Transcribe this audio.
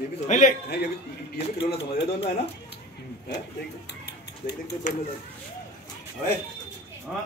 ये भी नहीं ले। है ये भी ये भी खिलौना समझ रहे दोनों है ना है देख देख देख दोनों अरे हाँ